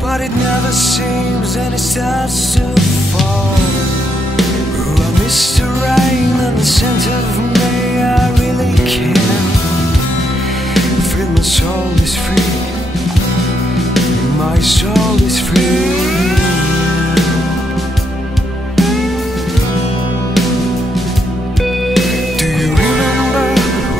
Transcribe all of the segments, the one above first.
but it never seems and it starts to fall. I miss the rain and the scent of May. I really can feel my soul is free. My soul is free.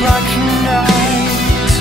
Blackened night.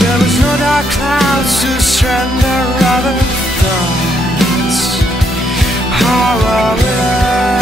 There was no dark clouds to our other thoughts. How I wish,